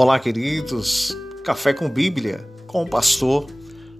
Olá, queridos. Café com Bíblia com o pastor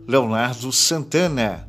Leonardo Santana.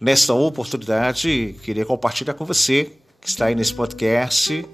Nesta oportunidade, queria compartilhar com você que está aí nesse podcast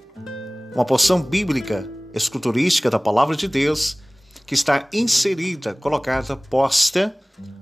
uma porção bíblica, esculturística da palavra de Deus que está inserida, colocada, posta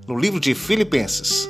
no livro de Filipenses,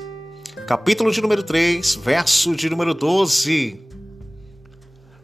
capítulo de número 3, verso de número 12.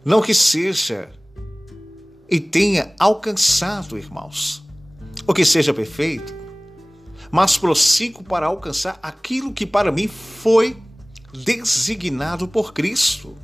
Não que seja e tenha alcançado, irmãos, o que seja perfeito, mas prossigo para alcançar aquilo que para mim foi designado por Cristo.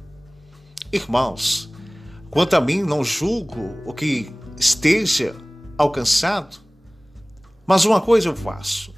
Irmãos, quanto a mim, não julgo o que esteja alcançado, mas uma coisa eu faço,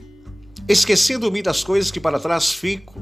esquecendo-me das coisas que para trás fico,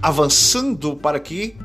avançando para que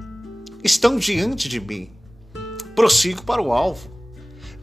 estão diante de mim, prossigo para o alvo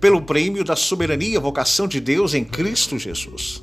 pelo prêmio da soberania vocação de Deus em Cristo Jesus.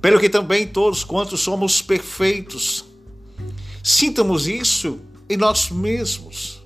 Pelo que também todos quantos somos perfeitos, sintamos isso em nós mesmos.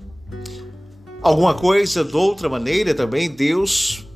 Alguma coisa de outra maneira também Deus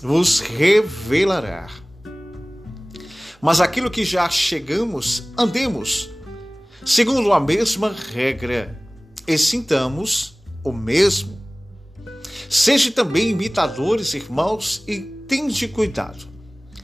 vos revelará. Mas aquilo que já chegamos, andemos segundo a mesma regra e sintamos o mesmo Seja também imitadores, irmãos, e tende cuidado,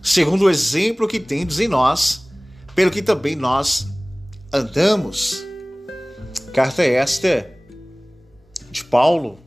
segundo o exemplo que tendes em nós, pelo que também nós andamos. Carta esta de Paulo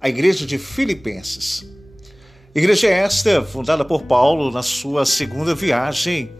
à igreja de Filipenses. Igreja esta fundada por Paulo na sua segunda viagem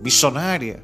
missionária.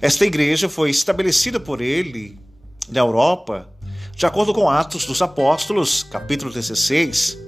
Esta igreja foi estabelecida por ele na Europa de acordo com Atos dos Apóstolos, capítulo 16,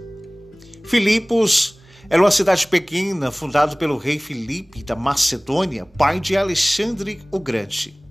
Filipos era uma cidade pequena fundada pelo rei Filipe da Macedônia, pai de Alexandre o Grande.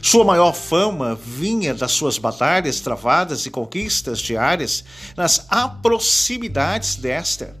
Sua maior fama vinha das suas batalhas travadas e conquistas diárias nas proximidades desta.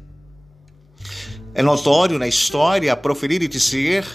É notório na história proferir e dizer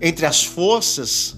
entre as forças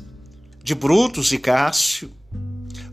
de Brutus e Cássio,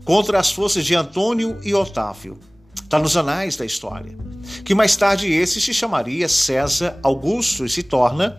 contra as forças de Antônio e Otávio. Está nos anais da história. Que mais tarde esse se chamaria César Augusto e se torna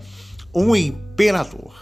um imperador.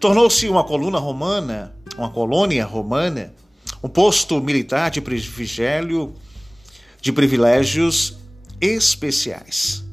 Tornou-se uma coluna romana, uma colônia romana, um posto militar de privilégio, de privilégios especiais.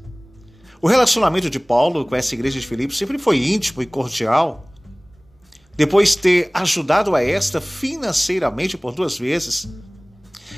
O relacionamento de Paulo com essa igreja de Filipe sempre foi íntimo e cordial, depois ter ajudado a esta financeiramente por duas vezes.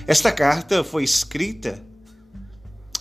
Esta carta foi escrita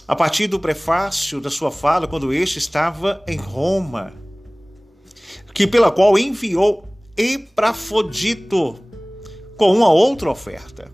a partir do prefácio da sua fala quando este estava em Roma, que pela qual enviou Eprafodito com uma outra oferta.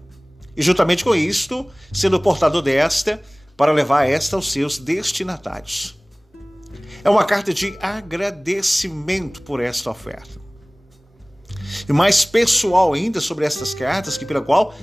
E juntamente com isto, sendo portador desta para levar esta aos seus destinatários. É uma carta de agradecimento por esta oferta e mais pessoal ainda sobre estas cartas, que pela qual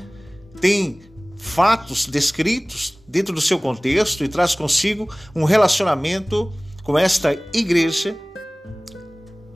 tem fatos descritos dentro do seu contexto e traz consigo um relacionamento com esta igreja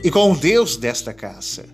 e com o Deus desta casa.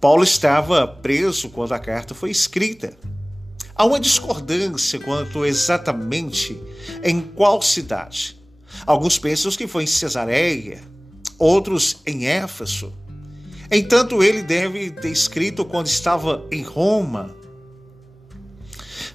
Paulo estava preso quando a carta foi escrita. Há uma discordância quanto exatamente em qual cidade. Alguns pensam que foi em Cesareia, outros em Éfeso. Entanto, ele deve ter escrito quando estava em Roma.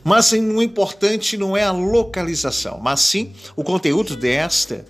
Mas o importante não é a localização, mas sim o conteúdo desta,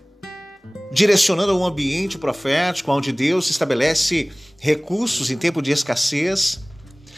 direcionando a um ambiente profético onde Deus estabelece recursos em tempo de escassez,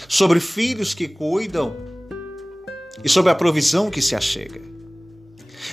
sobre filhos que cuidam e sobre a provisão que se achega.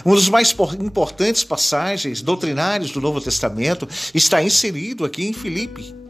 Um dos mais importantes passagens doutrinários do Novo Testamento está inserido aqui em Filipe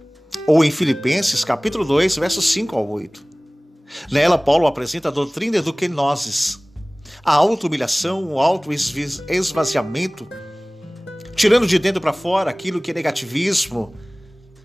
ou em Filipenses, capítulo 2, versos 5 ao 8. Nela, Paulo apresenta a doutrina do kenosis, a auto-humilhação, o auto-esvaziamento, tirando de dentro para fora aquilo que é negativismo,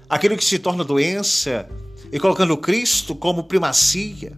aquilo que se torna doença, e colocando Cristo como primacia.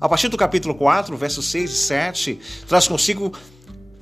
A partir do capítulo 4, versos 6 e 7, traz consigo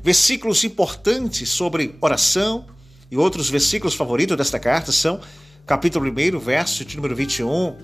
versículos importantes sobre oração, e outros versículos favoritos desta carta são capítulo 1, verso de número 21.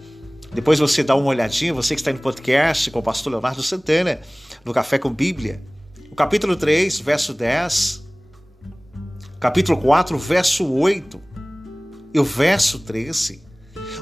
Depois você dá uma olhadinha, você que está no podcast com o pastor Leonardo Santana, no Café com Bíblia. O capítulo 3, verso 10. capítulo 4, verso 8 e o verso 13.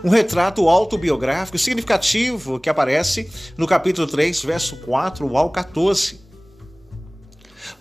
Um retrato autobiográfico significativo que aparece no capítulo 3, verso 4 ao 14.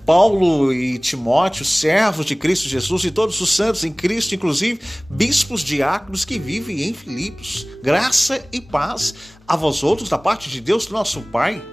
Paulo e Timóteo, servos de Cristo Jesus e todos os santos em Cristo, inclusive bispos diáconos que vivem em Filipos. Graça e paz a vós outros da parte de Deus, nosso Pai,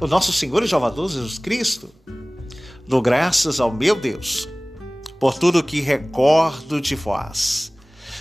o nosso Senhor e Salvador Jesus Cristo. Dou graças ao meu Deus por tudo que recordo de vós,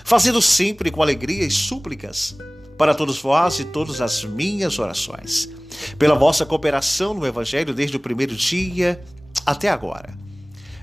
fazendo sempre com alegria e súplicas para todos vós e todas as minhas orações, pela vossa cooperação no Evangelho desde o primeiro dia até agora.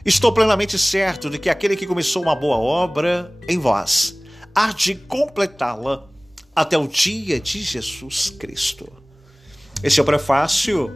Estou plenamente certo de que aquele que começou uma boa obra em vós há de completá-la até o dia de Jesus Cristo. Esse é o prefácio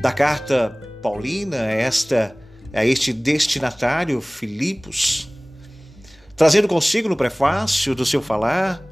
da carta paulina, esta a este destinatário Filipos, trazendo consigo no prefácio do seu falar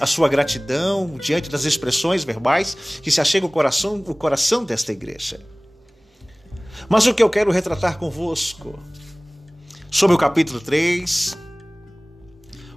a sua gratidão diante das expressões verbais que se achega o coração, o coração desta igreja. Mas o que eu quero retratar convosco sobre o capítulo 3,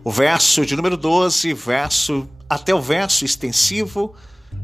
o verso de número 12, verso até o verso extensivo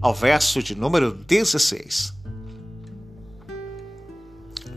ao verso de número 16.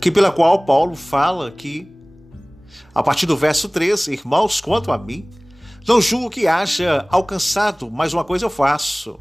Que pela qual Paulo fala que a partir do verso 13, irmãos, quanto a mim, não julgo que haja alcançado, mas uma coisa eu faço,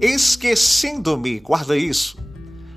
esquecendo-me, guarda isso,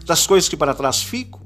das coisas que para trás fico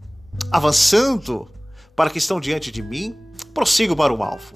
avançando para que estão diante de mim, prossigo para o alvo,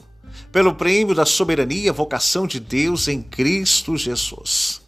pelo prêmio da soberania, vocação de Deus em Cristo Jesus.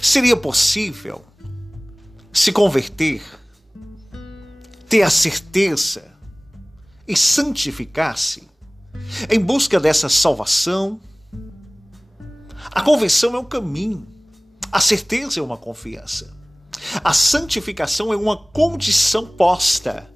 Seria possível se converter, ter a certeza e santificar-se em busca dessa salvação? A conversão é um caminho, a certeza é uma confiança. A santificação é uma condição posta.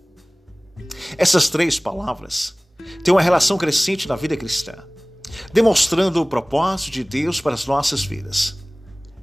Essas três palavras têm uma relação crescente na vida cristã, demonstrando o propósito de Deus para as nossas vidas.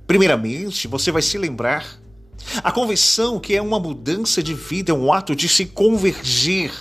Primeiramente, você vai se lembrar a conversão que é uma mudança de vida, é um ato de se convergir,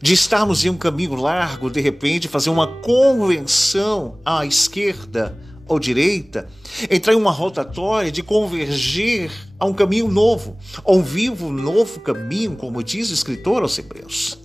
de estarmos em um caminho largo, de repente fazer uma convenção à esquerda ou direita, entrar em uma rotatória de convergir a um caminho novo, a um vivo novo caminho, como diz o escritor aos Hebreus.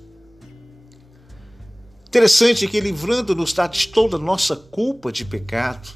Interessante que, livrando-nos de toda nossa culpa de pecado,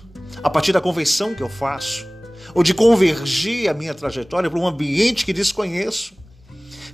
a partir da conversão que eu faço, ou de convergir a minha trajetória para um ambiente que desconheço,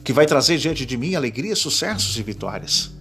que vai trazer diante de mim alegria, sucessos e vitórias.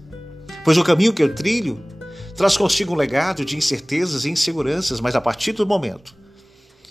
Pois o caminho que eu trilho traz consigo um legado de incertezas e inseguranças, mas a partir do momento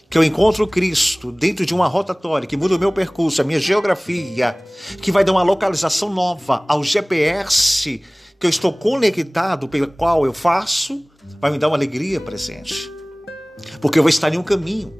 que eu encontro Cristo dentro de uma rotatória que muda o meu percurso, a minha geografia, que vai dar uma localização nova ao GPS que eu estou conectado, pelo qual eu faço, vai me dar uma alegria presente. Porque eu vou estar em um caminho.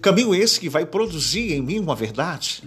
Caminho esse que vai produzir em mim uma verdade.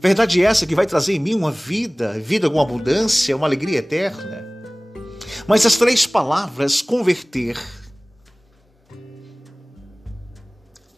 Verdade essa que vai trazer em mim uma vida, vida com abundância, uma alegria eterna. Mas as três palavras converter,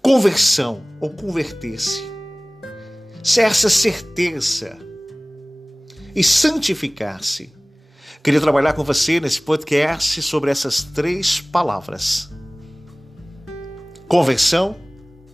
conversão ou converter-se, se essa certeza e santificar-se. Queria trabalhar com você nesse podcast sobre essas três palavras: conversão,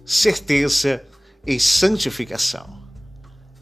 certeza e santificação.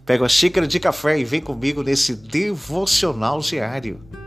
Pega uma xícara de café e vem comigo nesse devocional diário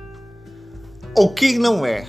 o que não é,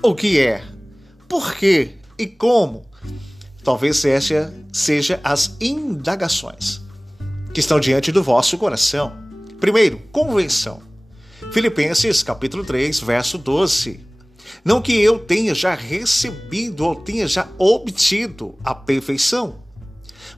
o que é, por quê e como. Talvez seja, seja as indagações que estão diante do vosso coração. Primeiro, convenção. Filipenses capítulo 3, verso 12. Não que eu tenha já recebido ou tenha já obtido a perfeição,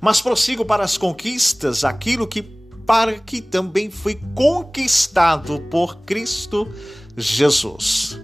mas prossigo para as conquistas, aquilo que para que também fui conquistado por Cristo Jesus.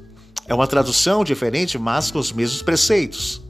É uma tradução diferente, mas com os mesmos preceitos.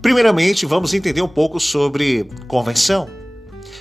Primeiramente, vamos entender um pouco sobre convenção.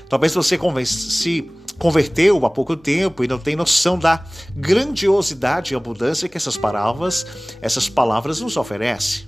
Talvez você se converteu há pouco tempo e não tem noção da grandiosidade e abundância que essas palavras, essas palavras nos oferecem.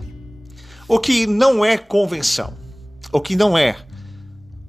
O que não é convenção? O que não é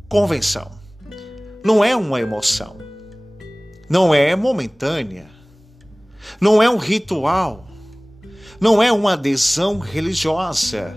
convenção? Não é uma emoção. Não é momentânea não é um ritual, não é uma adesão religiosa,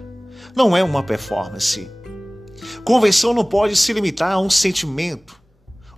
não é uma performance. Convenção não pode se limitar a um sentimento,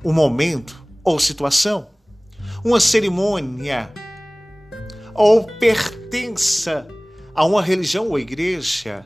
um momento ou situação, uma cerimônia ou pertença a uma religião ou igreja,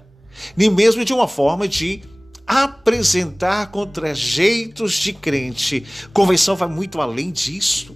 nem mesmo de uma forma de apresentar contra-jeitos de crente. Convenção vai muito além disso.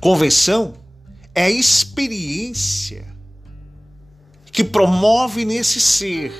Convenção é a experiência que promove nesse ser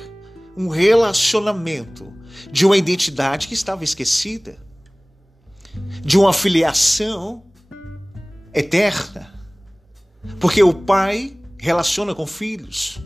um relacionamento de uma identidade que estava esquecida, de uma filiação eterna. Porque o pai relaciona com filhos.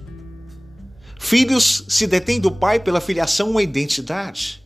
Filhos se detêm do pai pela filiação uma identidade.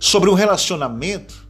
Sobre um relacionamento,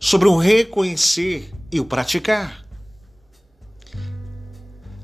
sobre um reconhecer e o praticar.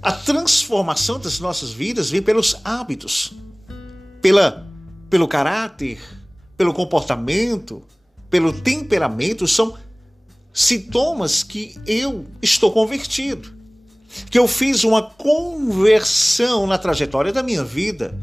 A transformação das nossas vidas vem pelos hábitos, pela, pelo caráter, pelo comportamento, pelo temperamento, são sintomas que eu estou convertido que eu fiz uma conversão na trajetória da minha vida.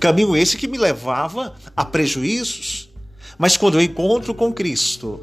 Caminho esse que me levava a prejuízos. Mas quando eu encontro com Cristo,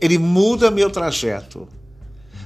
ele muda meu trajeto.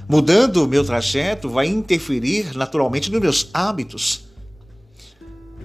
Mudando o meu trajeto, vai interferir naturalmente nos meus hábitos.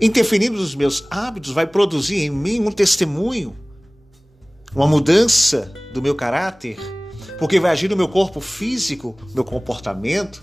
Interferindo nos meus hábitos, vai produzir em mim um testemunho, uma mudança do meu caráter, porque vai agir no meu corpo físico, meu comportamento,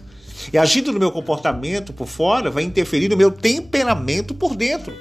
e agindo no meu comportamento por fora, vai interferir no meu temperamento por dentro.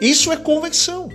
Isso é conversão.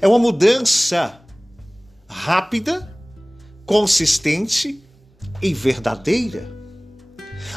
É uma mudança rápida, consistente e verdadeira.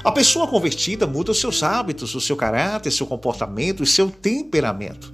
A pessoa convertida muda os seus hábitos, o seu caráter, seu comportamento e seu temperamento.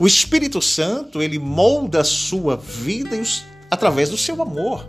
O Espírito Santo, ele molda a sua vida através do seu amor.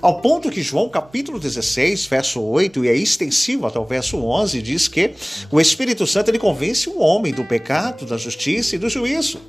Ao ponto que João capítulo 16, verso 8, e é extensivo até o verso 11, diz que o Espírito Santo ele convence o homem do pecado, da justiça e do juízo.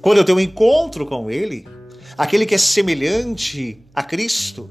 Quando eu tenho um encontro com ele, aquele que é semelhante a Cristo,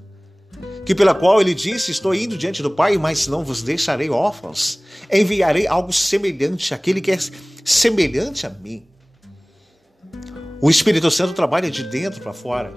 que pela qual ele disse: Estou indo diante do Pai, mas não vos deixarei órfãos. Enviarei algo semelhante àquele que é semelhante a mim. O Espírito Santo trabalha de dentro para fora.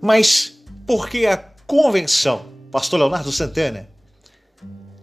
Mas por que a convenção? Pastor Leonardo Santana.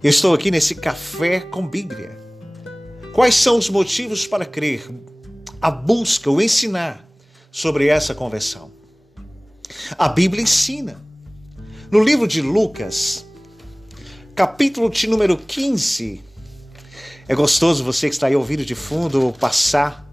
Eu estou aqui nesse café com Bíblia. Quais são os motivos para crer? A busca, o ensinar sobre essa convenção. A Bíblia ensina. No livro de Lucas, capítulo de número 15, é gostoso você que está aí ouvindo de fundo passar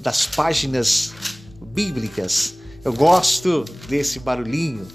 das páginas bíblicas eu gosto desse barulhinho.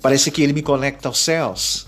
Parece que ele me conecta aos céus.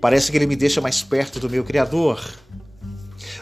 Parece que ele me deixa mais perto do meu Criador.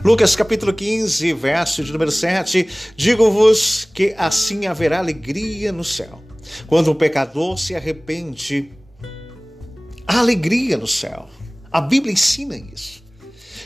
Lucas capítulo 15, verso de número 7: Digo-vos que assim haverá alegria no céu, quando um pecador se arrepende. Há alegria no céu. A Bíblia ensina isso.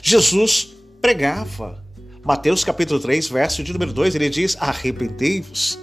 Jesus pregava. Mateus capítulo 3, verso de número 2, ele diz: Arrependei-vos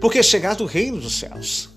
porque é chegado o reino dos céus.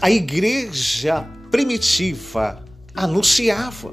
A igreja primitiva anunciava.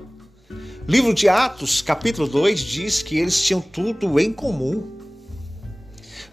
Livro de Atos, capítulo 2, diz que eles tinham tudo em comum.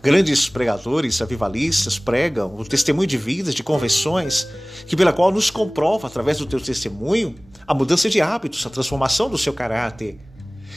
Grandes pregadores, avivalistas pregam o testemunho de vidas, de convenções, que pela qual nos comprova, através do teu testemunho, a mudança de hábitos, a transformação do seu caráter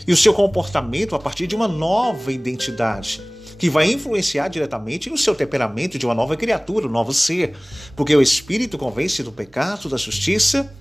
e o seu comportamento a partir de uma nova identidade que vai influenciar diretamente no seu temperamento de uma nova criatura, um novo ser, porque o Espírito convence do pecado, da justiça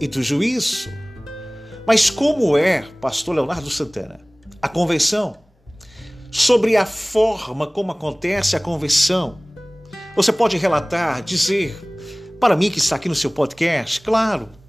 e do juízo. Mas como é, pastor Leonardo Santana, a convenção? Sobre a forma como acontece a convenção. Você pode relatar, dizer, para mim que está aqui no seu podcast, claro.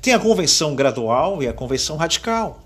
Tem a convenção gradual e a convenção radical.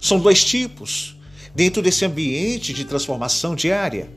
São dois tipos dentro desse ambiente de transformação diária.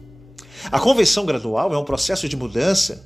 A conversão gradual é um processo de mudança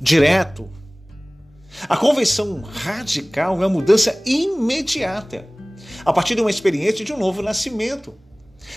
direto. A conversão radical é uma mudança imediata, a partir de uma experiência de um novo nascimento.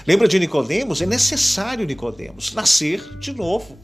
Lembra de Nicodemos? É necessário, Nicodemos, nascer de novo.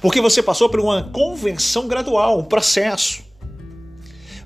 Porque você passou por uma conversão gradual, um processo.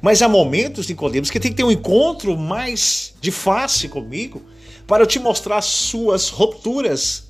Mas há momentos, Nicodemos, que tem que ter um encontro mais de face comigo para eu te mostrar suas rupturas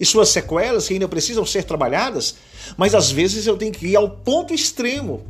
e suas sequelas que ainda precisam ser trabalhadas, mas às vezes eu tenho que ir ao ponto extremo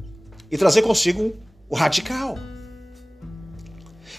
e trazer consigo o radical.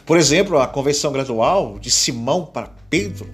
Por exemplo, a conversão gradual de Simão para Pedro.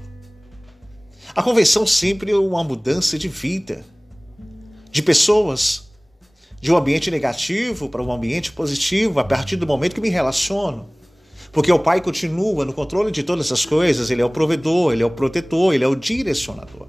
A conversão sempre é uma mudança de vida, de pessoas, de um ambiente negativo para um ambiente positivo a partir do momento que me relaciono. Porque o Pai continua no controle de todas as coisas, Ele é o provedor, Ele é o protetor, Ele é o direcionador.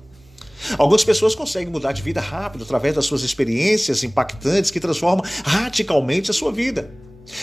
Algumas pessoas conseguem mudar de vida rápido através das suas experiências impactantes que transformam radicalmente a sua vida.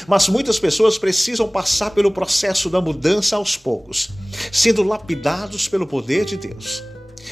Mas muitas pessoas precisam passar pelo processo da mudança aos poucos, sendo lapidados pelo poder de Deus.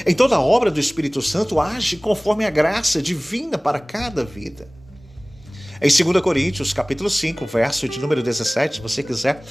Em toda a obra do Espírito Santo age conforme a graça divina para cada vida. Em 2 Coríntios, capítulo 5, verso de número 17, se você quiser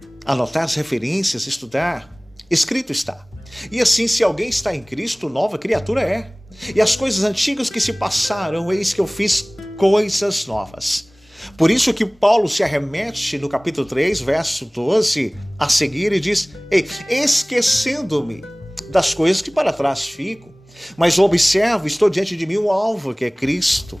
anotar as referências, estudar, escrito está: e assim, se alguém está em Cristo, nova criatura é. E as coisas antigas que se passaram, eis que eu fiz coisas novas. Por isso que Paulo se arremete no capítulo 3, verso 12, a seguir e diz: Ei, esquecendo-me das coisas que para trás fico, mas observo, estou diante de mim um alvo que é Cristo.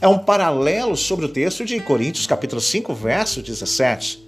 É um paralelo sobre o texto de Coríntios, capítulo 5, verso 17.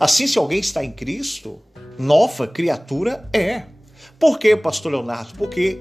Assim, se alguém está em Cristo, nova criatura é. Por quê, pastor Leonardo? Porque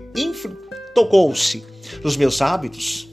tocou-se nos meus hábitos,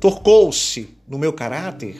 tocou-se no meu caráter,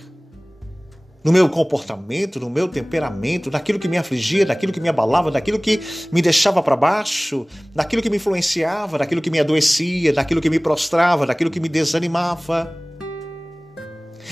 no meu comportamento, no meu temperamento, naquilo que me afligia, naquilo que me abalava, naquilo que me deixava para baixo, naquilo que me influenciava, naquilo que me adoecia, naquilo que me prostrava, naquilo que me desanimava.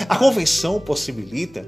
A convenção possibilita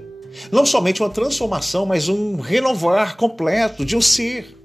não somente uma transformação, mas um renovar completo de um ser,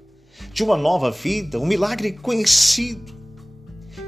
de uma nova vida, um milagre conhecido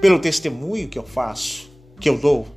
pelo testemunho que eu faço, que eu dou.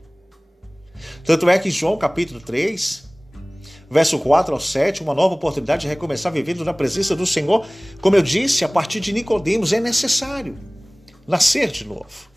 Tanto é que João capítulo 3, verso 4 ao 7, uma nova oportunidade de recomeçar vivendo na presença do Senhor, como eu disse, a partir de Nicodemos, é necessário nascer de novo.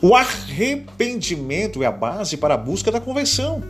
O arrependimento é a base para a busca da conversão.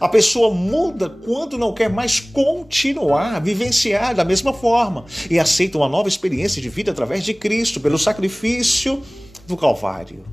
A pessoa muda quando não quer mais continuar a vivenciar da mesma forma e aceita uma nova experiência de vida através de Cristo, pelo sacrifício do Calvário.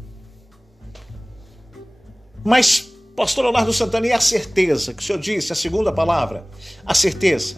Mas, pastor Leonardo Santana, e a certeza que o senhor disse, a segunda palavra? A certeza.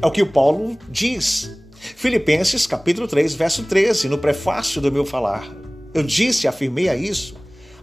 É o que o Paulo diz. Filipenses capítulo 3, verso 13, no prefácio do meu falar. Eu disse, afirmei a isso,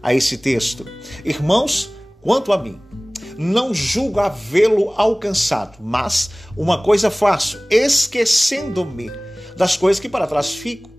a esse texto. Irmãos, quanto a mim, não julgo havê-lo alcançado, mas uma coisa faço, esquecendo-me das coisas que para trás fico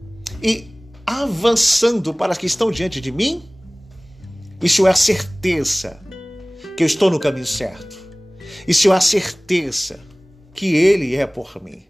e avançando para as que estão diante de mim. Isso é a certeza que eu estou no caminho certo. Isso é a certeza que Ele é por mim.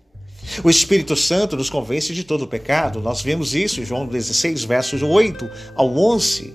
O Espírito Santo nos convence de todo o pecado. Nós vemos isso em João 16, versos 8 ao 11.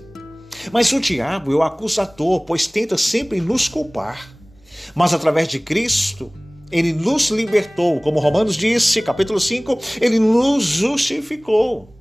Mas o diabo é o acusador, pois tenta sempre nos culpar. Mas através de Cristo, ele nos libertou, como Romanos disse, capítulo 5, ele nos justificou.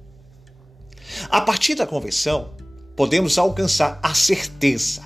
A partir da conversão, podemos alcançar a certeza.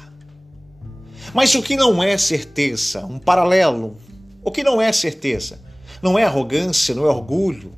Mas o que não é certeza? Um paralelo. O que não é certeza? Não é arrogância, não é orgulho,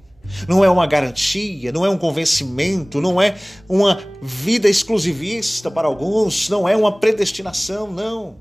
não é uma garantia, não é um convencimento, não é uma vida exclusivista para alguns, não é uma predestinação, não.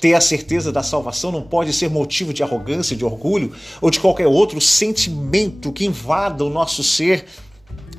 Ter a certeza da salvação não pode ser motivo de arrogância, de orgulho ou de qualquer outro sentimento que invada o nosso ser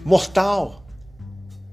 mortal.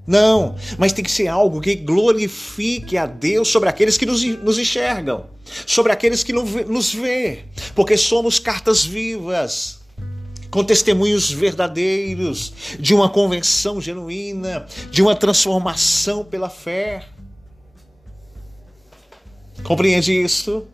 Não, mas tem que ser algo que glorifique a Deus sobre aqueles que nos, nos enxergam, sobre aqueles que nos vê, porque somos cartas vivas com testemunhos verdadeiros de uma convenção genuína, de uma transformação pela fé. Compreende isso?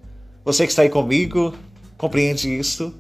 Você que está aí comigo, compreende isso?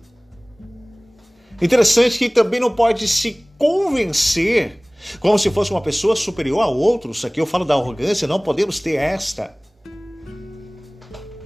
Interessante que também não pode se convencer como se fosse uma pessoa superior a outros. Aqui eu falo da arrogância, não podemos ter esta.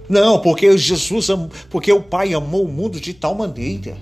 Não, porque Jesus, porque o Pai amou o mundo de tal maneira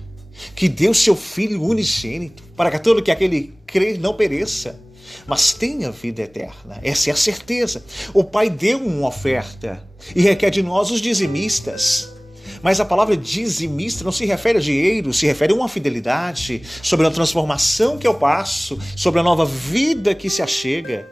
que deu seu Filho unigênito, para que todo que aquele crer não pereça, mas tem a vida eterna. Essa é a certeza. O Pai deu uma oferta e requer de nós os dizimistas. Mas a palavra dizimista não se refere a dinheiro, se refere a uma fidelidade sobre a transformação que eu passo, sobre a nova vida que se achega.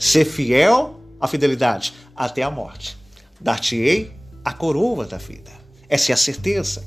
Ser fiel à fidelidade até a morte. Dar-te-ei a coroa da vida. Essa é a certeza.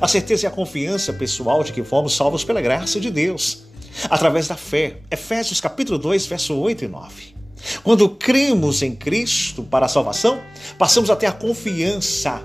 A certeza e a confiança pessoal de que fomos salvos pela graça de Deus, através da fé. Efésios capítulo 2, verso 8 e 9. Quando cremos em Cristo para a salvação, passamos a ter a confiança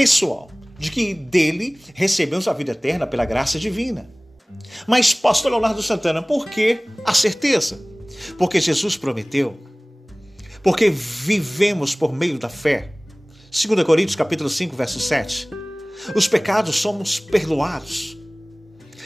pessoal de que dele recebemos a vida eterna pela graça divina. Mas, pastor Leonardo Santana, por que a certeza? Porque Jesus prometeu. Porque vivemos por meio da fé. 2 Coríntios capítulo 5, verso 7. Os pecados somos perdoados.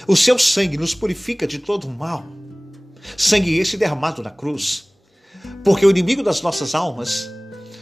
O seu sangue nos purifica de todo mal. Sangue esse derramado na cruz. Porque o inimigo das nossas almas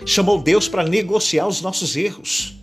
chamou Deus para negociar os nossos erros,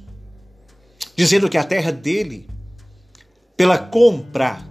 dizendo que a terra dele, pela compra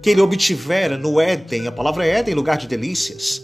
que ele obtivera no Éden, a palavra Éden, lugar de delícias,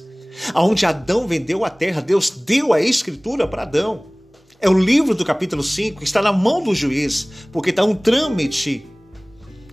aonde Adão vendeu a terra, Deus deu a escritura para Adão. É o livro do capítulo 5 que está na mão do juiz, porque está um trâmite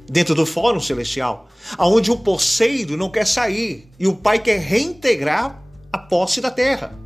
dentro do fórum celestial, aonde o poceiro não quer sair e o pai quer reintegrar a posse da terra.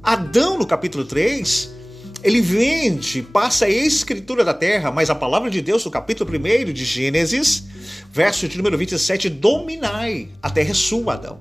Adão, no capítulo 3, ele vende, passa a escritura da terra, mas a palavra de Deus, no capítulo 1 de Gênesis, verso de número 27, dominai, a terra é sua, Adão.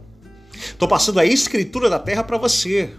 Estou passando a escritura da terra para você.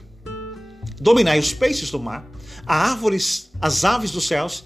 Dominai os peixes do mar, as árvores, as aves dos céus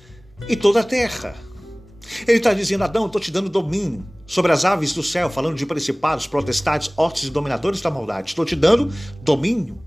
e toda a terra. Ele está dizendo, Adão, estou te dando domínio sobre as aves do céu, falando de principados, protestados, hortes e dominadores da maldade. Estou te dando domínio.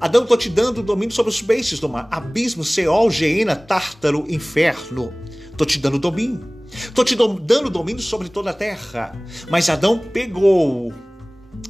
Adão, estou te dando domínio sobre os peixes do mar, abismo, Seol, Geena, Tártaro, inferno. Estou te dando domínio. Estou te dando domínio sobre toda a terra. Mas Adão pegou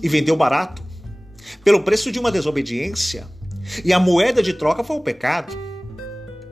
e vendeu barato, pelo preço de uma desobediência. E a moeda de troca foi o pecado.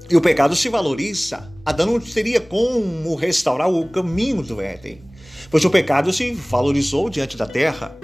E o pecado se valoriza. Adão não teria como restaurar o caminho do Éden, pois o pecado se valorizou diante da terra,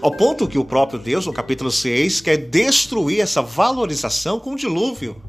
ao ponto que o próprio Deus, no capítulo 6, quer destruir essa valorização com o dilúvio.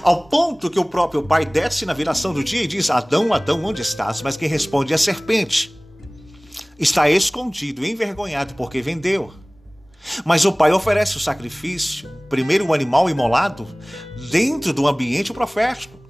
Ao ponto que o próprio pai desce na viração do dia e diz: Adão, Adão, onde estás? Mas quem responde é a serpente. Está escondido, envergonhado, porque vendeu. Mas o pai oferece o sacrifício, primeiro o animal imolado, dentro do ambiente profético.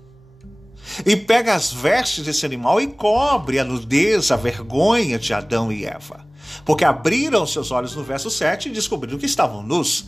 E pega as vestes desse animal e cobre a nudez, a vergonha de Adão e Eva. Porque abriram seus olhos no verso 7 e descobriram que estavam nus.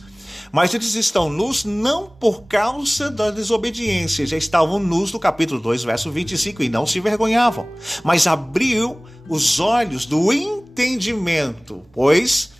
Mas eles estão nus não por causa da desobediência, já estavam nus no capítulo 2, verso 25, e não se vergonhavam. Mas abriu os olhos do entendimento, pois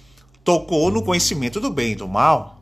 tocou no conhecimento do bem e do mal,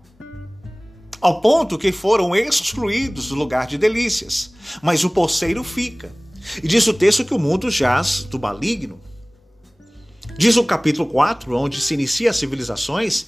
ao ponto que foram excluídos do lugar de delícias. Mas o poceiro fica. E diz o texto que o mundo jaz do maligno. Diz o capítulo 4, onde se inicia as civilizações,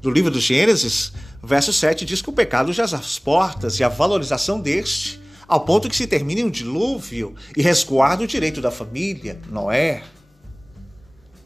do livro do Gênesis, verso 7, diz que o pecado jaz às portas e a valorização deste, ao ponto que se termina um dilúvio e resguarda o direito da família, Noé.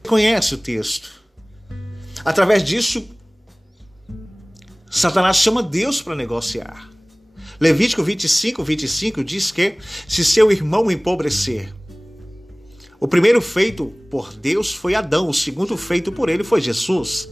Conhece o texto. Através disso, Satanás chama Deus para negociar. Levítico 25, 25 diz que se seu irmão empobrecer, o primeiro feito por Deus foi Adão, o segundo feito por ele foi Jesus.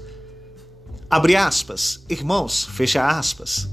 Abre aspas, irmãos, fecha aspas.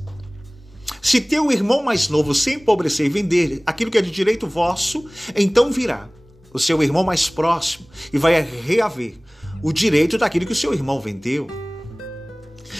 Se teu irmão mais novo se empobrecer e vender aquilo que é de direito vosso, então virá o seu irmão mais próximo e vai reaver o direito daquilo que o seu irmão vendeu.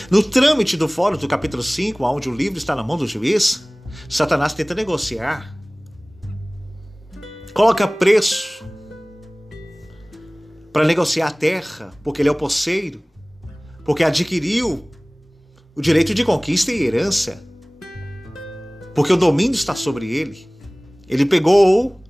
No trâmite do fórum do capítulo 5, onde o livro está na mão do juiz, Satanás tenta negociar. Coloca preço para negociar a terra, porque ele é o poceiro, porque adquiriu o direito de conquista e herança, porque o domínio está sobre ele. Ele pegou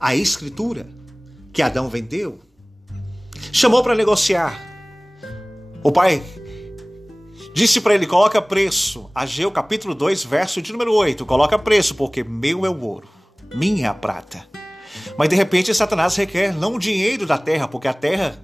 a escritura que Adão vendeu chamou para negociar. O pai disse para ele: coloca preço. Ageu capítulo 2, verso de número 8: coloca preço, porque meu é o ouro, minha é a prata. Mas de repente Satanás requer não o dinheiro da terra, porque a terra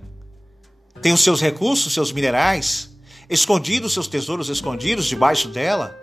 tem os seus recursos, seus minerais, escondidos seus tesouros escondidos debaixo dela,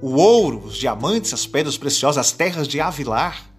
o ouro, os diamantes, as pedras preciosas, as terras de Avilar,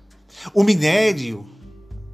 o minério,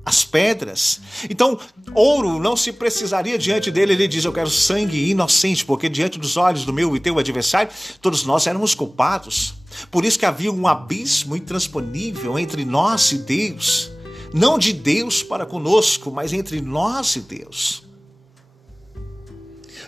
as pedras. Então, ouro não se precisaria diante dele. Ele diz: Eu quero sangue inocente, porque diante dos olhos do meu e teu adversário, todos nós éramos culpados. Por isso que havia um abismo intransponível entre nós e Deus. Não de Deus para conosco, mas entre nós e Deus.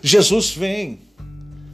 Jesus vem,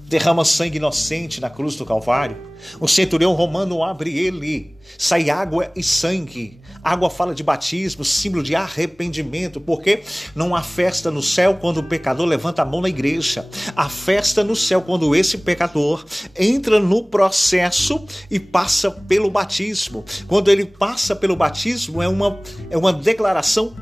derrama sangue inocente na cruz do Calvário. O centurião romano abre ele, sai água e sangue. Água fala de batismo, símbolo de arrependimento, porque não há festa no céu quando o pecador levanta a mão na igreja. Há festa no céu quando esse pecador entra no processo e passa pelo batismo. Quando ele passa pelo batismo, é uma, é uma declaração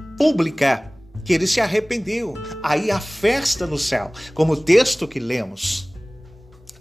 pública que ele se arrependeu. Aí a festa no céu, como o texto que lemos.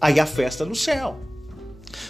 Aí a festa no céu.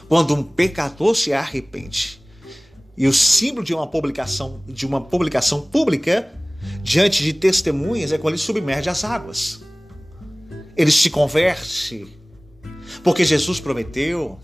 Quando um pecador se arrepende. E o símbolo de uma publicação, de uma publicação pública diante de testemunhas é quando ele submerge as águas. Ele se converte, porque Jesus prometeu.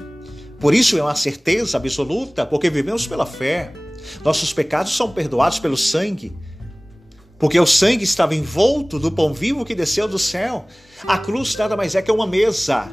Por isso é uma certeza absoluta, porque vivemos pela fé. Nossos pecados são perdoados pelo sangue, porque o sangue estava envolto do pão vivo que desceu do céu. A cruz nada mais é que uma mesa,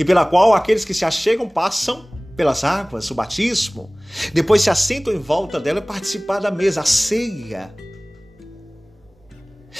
que pela qual aqueles que se achegam passam pelas águas, o batismo, depois se assentam em volta dela e participar da mesa, a ceia.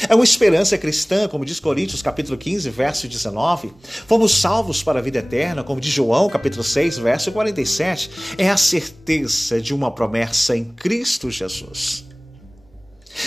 É uma esperança cristã, como diz Coríntios capítulo 15, verso 19. Fomos salvos para a vida eterna, como diz João capítulo 6, verso 47. É a certeza de uma promessa em Cristo Jesus.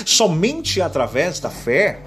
Somente através da fé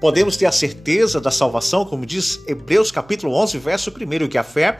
podemos ter a certeza da salvação, como diz Hebreus capítulo 11, verso 1, que a fé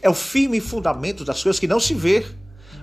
é o firme fundamento das coisas que não se vê,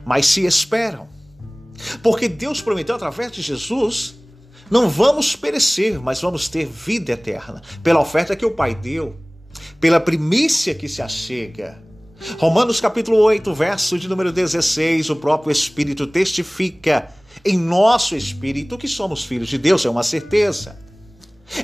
mas se esperam. Porque Deus prometeu através de Jesus, não vamos perecer, mas vamos ter vida eterna, pela oferta que o Pai deu, pela primícia que se achega. Romanos capítulo 8, verso de número 16, o próprio Espírito testifica em nosso espírito que somos filhos de Deus, é uma certeza.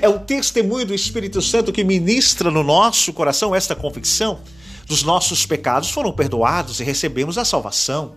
É o testemunho do Espírito Santo que ministra no nosso coração esta convicção dos nossos pecados foram perdoados e recebemos a salvação.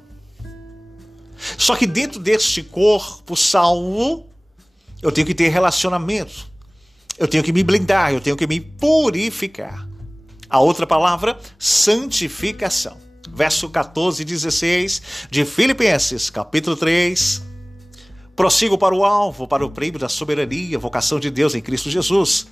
Só que dentro deste corpo salvo, eu tenho que ter relacionamento. Eu tenho que me blindar, eu tenho que me purificar. A outra palavra, santificação. Verso 14 e 16 de Filipenses, capítulo 3. Prossigo para o alvo, para o prêmio da soberania, vocação de Deus em Cristo Jesus.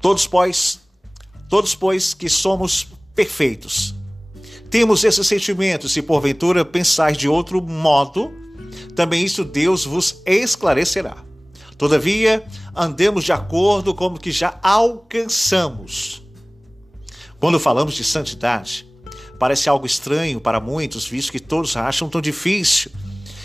Todos, pois, todos, pois, que somos perfeitos. Temos esses sentimentos, se porventura pensais de outro modo, também isso Deus vos esclarecerá. Todavia, andemos de acordo com o que já alcançamos. Quando falamos de santidade, parece algo estranho para muitos, visto que todos acham tão difícil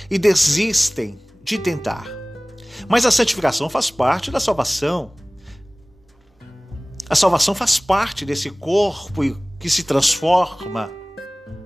e desistem de tentar. Mas a santificação faz parte da salvação. A salvação faz parte desse corpo que se transforma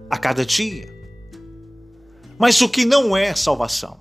a cada dia. Mas o que não é salvação?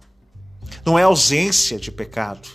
Não é ausência de pecado,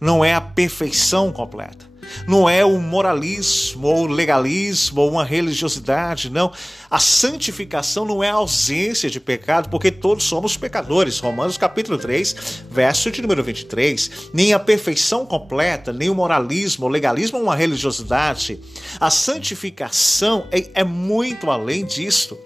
não é a perfeição completa não é o moralismo ou o legalismo ou uma religiosidade, não. A santificação não é a ausência de pecado, porque todos somos pecadores. Romanos capítulo 3, verso de número 23. Nem a perfeição completa, nem o moralismo ou legalismo ou uma religiosidade. A santificação é, é muito além disso.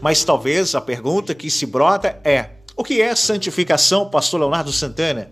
Mas talvez a pergunta que se brota é: o que é santificação, pastor Leonardo Santana,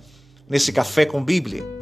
nesse café com Bíblia?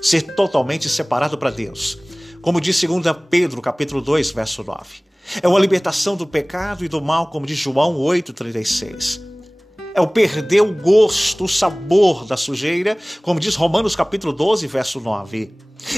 Ser totalmente separado para Deus. Como diz 2 Pedro, capítulo 2, verso 9. É uma libertação do pecado e do mal, como diz João 8,36. É o perder o gosto, o sabor da sujeira, como diz Romanos capítulo 12, verso 9.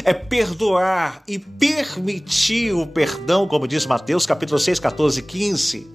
É perdoar e permitir o perdão, como diz Mateus capítulo 6, 14 15.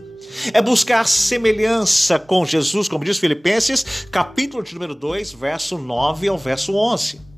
É buscar semelhança com Jesus, como diz Filipenses, capítulo de número 2, verso 9 ao verso 11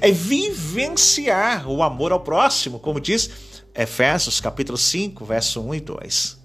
é vivenciar o amor ao próximo, como diz Efésios capítulo 5, verso 1 e 2.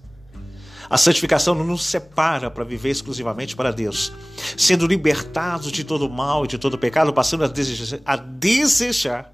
A santificação não nos separa para viver exclusivamente para Deus, sendo libertados de todo mal e de todo pecado, passando a desejar, a desejar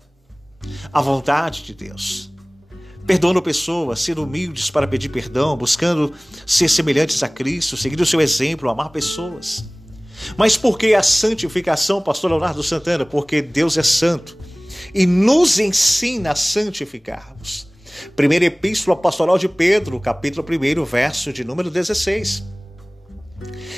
a vontade de Deus. Perdoando pessoas, sendo humildes para pedir perdão, buscando ser semelhantes a Cristo, seguindo o seu exemplo, amar pessoas. Mas por que a santificação, pastor Leonardo Santana? Porque Deus é santo e nos ensina a santificarmos. Primeira Epístola Pastoral de Pedro, capítulo 1, verso de número 16.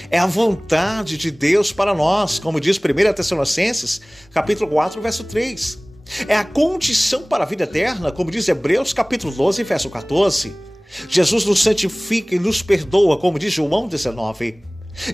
É a vontade de Deus para nós, como diz 1 Tessalonicenses, capítulo 4, verso 3. É a condição para a vida eterna, como diz Hebreus capítulo 12, verso 14. Jesus nos santifica e nos perdoa, como diz João 19.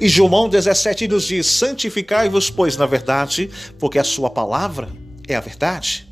E João 17 nos diz: Santificai-vos, pois, na verdade, porque a sua palavra é a verdade.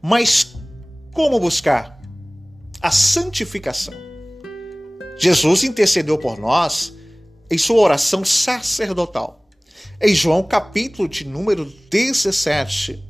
Mas como buscar a santificação? Jesus intercedeu por nós em sua oração sacerdotal. Em João capítulo de número 17,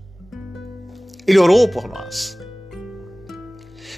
ele orou por nós.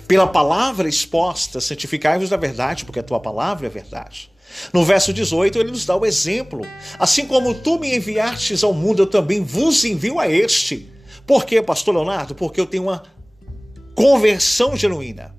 Pela palavra exposta, santificai-vos da verdade, porque a tua palavra é verdade. No verso 18, ele nos dá o exemplo. Assim como tu me enviastes ao mundo, eu também vos envio a este. Por quê, pastor Leonardo? Porque eu tenho uma conversão genuína.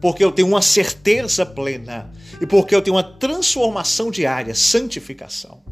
Porque eu tenho uma certeza plena. E porque eu tenho uma transformação diária, santificação.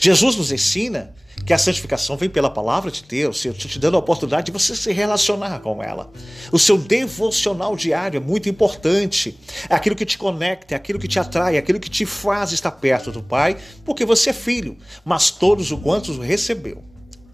Jesus nos ensina que a santificação vem pela palavra de Deus, eu estou te dando a oportunidade de você se relacionar com ela. O seu devocional diário é muito importante. É aquilo que te conecta, é aquilo que te atrai, é aquilo que te faz estar perto do Pai, porque você é filho, mas todos o quantos o recebeu.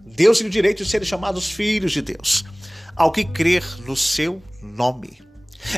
Deus tem o direito de serem chamados filhos de Deus, ao que crer no seu nome.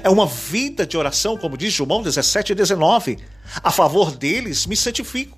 É uma vida de oração, como diz João 17 e 19. A favor deles me santifico,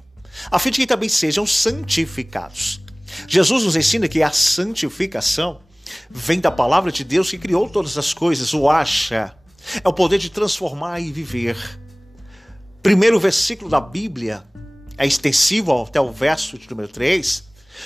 a fim de que também sejam santificados. Jesus nos ensina que a santificação vem da palavra de Deus que criou todas as coisas, o acha. É o poder de transformar e viver. Primeiro versículo da Bíblia é extensivo até o verso de número 3.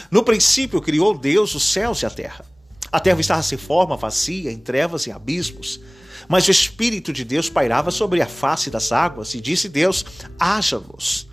No princípio criou Deus os céus e a terra. A terra estava sem forma, vazia, em trevas e abismos. Mas o Espírito de Deus pairava sobre a face das águas e disse Deus: haja luz.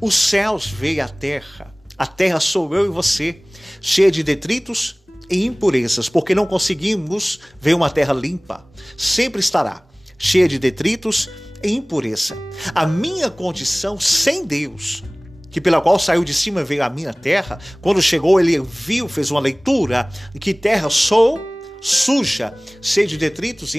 Os céus veio à terra a terra sou eu e você, cheia de detritos e impurezas, porque não conseguimos ver uma terra limpa. Sempre estará cheia de detritos e impureza. A minha condição sem Deus, que pela qual saiu de cima e veio a minha terra, quando chegou ele viu, fez uma leitura, que terra sou suja, cheia de detritos e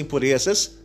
impurezas.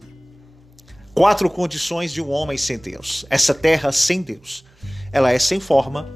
Quatro condições de um homem sem Deus. Essa terra sem Deus. Ela é sem forma,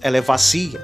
ela é vazia,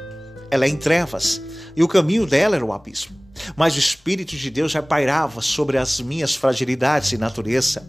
ela é em trevas, e o caminho dela era o abismo. Mas o Espírito de Deus já pairava sobre as minhas fragilidades e natureza,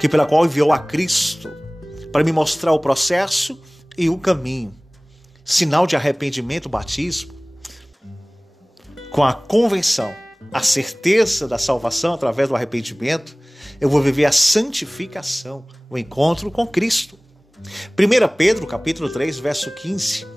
que pela qual enviou a Cristo para me mostrar o processo e o caminho. Sinal de arrependimento, batismo, com a convenção, a certeza da salvação através do arrependimento, eu vou viver a santificação, o encontro com Cristo. 1 Pedro, capítulo 3, verso 15.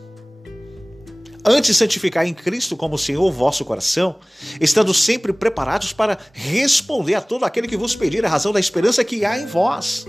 Antes santificar em Cristo como Senhor o vosso coração, estando sempre preparados para responder a todo aquele que vos pedir a razão da esperança que há em vós.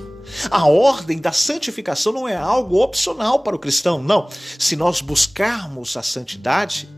A ordem da santificação não é algo opcional para o cristão, não. Se nós buscarmos a santidade,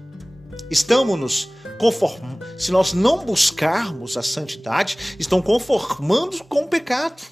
estamos nos conformando. Se nós não buscarmos a santidade, estão conformando com o pecado.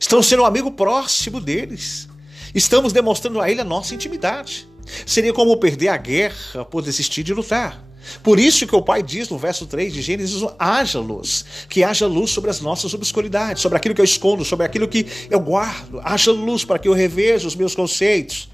Estão sendo um amigo próximo deles. Estamos demonstrando a ele a nossa intimidade. Seria como perder a guerra por desistir de lutar. Por isso que o pai diz no verso 3 de Gênesis: haja luz, que haja luz sobre as nossas obscuridades, sobre aquilo que eu escondo, sobre aquilo que eu guardo. Haja luz para que eu reveja os meus conceitos.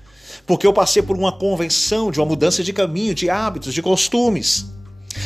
Porque eu passei por uma convenção de uma mudança de caminho, de hábitos, de costumes.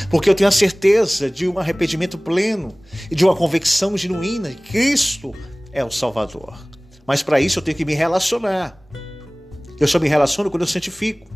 Porque eu tenho a certeza de um arrependimento pleno e de uma convicção genuína. Cristo é o Salvador. Mas para isso eu tenho que me relacionar. Eu só me relaciono quando eu santifico.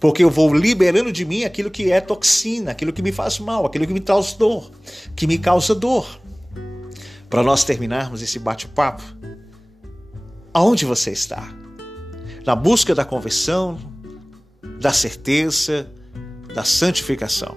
Porque eu vou liberando de mim aquilo que é toxina, aquilo que me faz mal, aquilo que me traz dor, que me causa dor. Para nós terminarmos esse bate-papo, aonde você está? Na busca da conversão, da certeza, da santificação.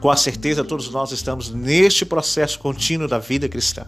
Com a certeza, todos nós estamos neste processo contínuo da vida cristã.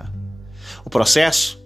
O processo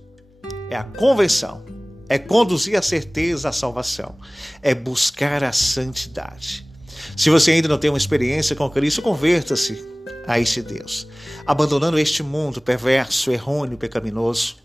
é a convenção é conduzir a certeza à salvação, é buscar a santidade. Se você ainda não tem uma experiência com Cristo, converta-se a este Deus, abandonando este mundo perverso, errôneo, pecaminoso.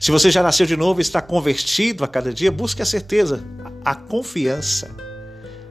Se você já nasceu de novo e está convertido a cada dia, busque a certeza, a confiança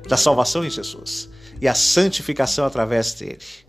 da salvação em Jesus e a santificação através dele.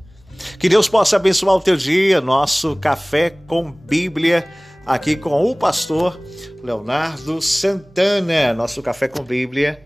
Que Deus possa abençoar o teu dia, nosso café com Bíblia, aqui com o pastor Leonardo Santana, nosso café com Bíblia.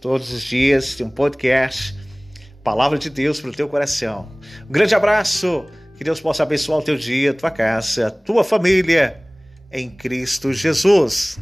Todos os dias tem um podcast, palavra de Deus para o teu coração. Um grande abraço, que Deus possa abençoar o teu dia, tua casa, tua família, em Cristo Jesus.